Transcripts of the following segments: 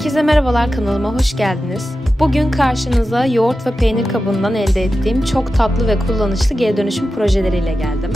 Herkese merhabalar kanalıma hoş geldiniz. Bugün karşınıza yoğurt ve peynir kabından elde ettiğim çok tatlı ve kullanışlı geri dönüşüm projeleriyle geldim.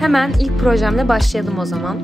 Hemen ilk projemle başlayalım o zaman.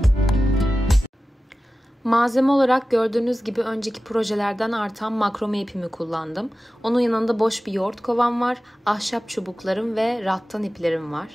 Malzeme olarak gördüğünüz gibi önceki projelerden artan makrome ipimi kullandım. Onun yanında boş bir yoğurt kovam var, ahşap çubuklarım ve rattan iplerim var.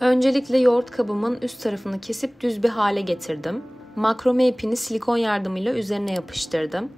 Öncelikle yoğurt kabımın üst tarafını kesip düz bir hale getirdim. Makrome ipini silikon yardımıyla üzerine yapıştırdım.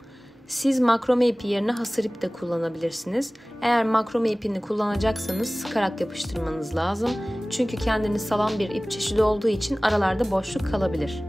Siz makrome ipi yerine hasır ip de kullanabilirsiniz. Eğer makrome ipini kullanacaksanız sıkarak yapıştırmanız lazım. Çünkü kendini salan bir ip çeşidi olduğu için aralarda boşluk kalabilir.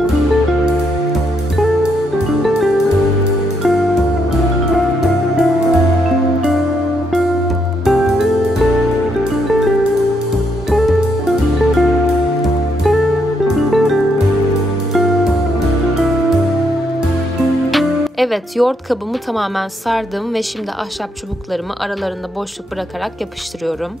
Evet, yoğurt kabımı tamamen sardım ve şimdi ahşap çubuklarımı aralarında boşluk bırakarak yapıştırıyorum.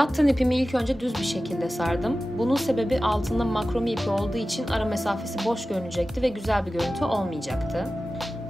Rattan ipimi ilk önce düz bir şekilde sardım. Bunun sebebi altında makrome ipi olduğu için ara mesafesi boş görünecekti ve güzel bir görüntü olmayacaktı.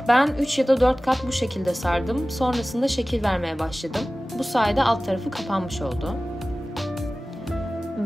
Ben 3 ya da 4 kat bu şekilde sardım. Sonrasında şekil vermeye başladım. Bu sayede alt tarafı kapanmış oldu.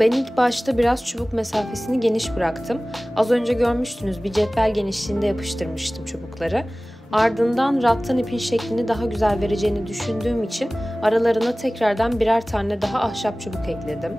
Ben ilk başta biraz çubuk mesafesini geniş bıraktım. Az önce görmüştünüz bir cetvel genişliğinde yapıştırmıştım çubukları. Ardından rattan ipin şeklini daha güzel vereceğini düşündüğüm için aralarına tekrardan birer tane daha ahşap çubuk ekledim.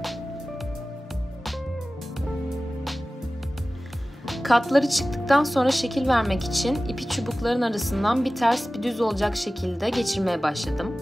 Katları çıktıktan sonra şekil vermek için ipi çubukların arasından bir ters bir düz olacak şekilde geçirmeye başladım.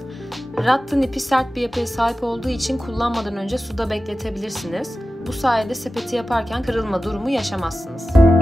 Rattan ipi sert bir yapıya sahip olduğu için kullanmadan önce suda bekletebilirsiniz. Bu sayede sepeti yaparken kırılma durumu yaşamazsınız.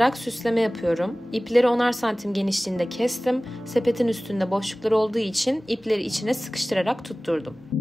Olarak süsleme yapıyorum. İpleri 10'ar santim genişliğinde kestim. Sepetin üstünde boşluklar olduğu için ipleri içine sıkıştırarak tutturdum.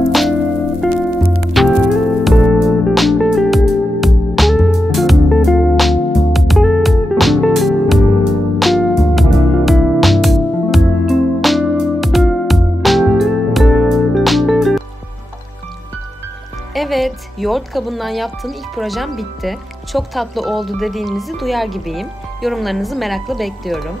Yoğurt kabından yaptığım ilk projem bitti. Çok tatlı oldu dediğinizi duyar gibiyim. Yorumlarınızı merakla bekliyorum.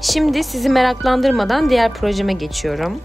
Şimdi sizi meraklandırmadan diğer projeme geçiyorum.